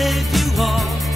if you are.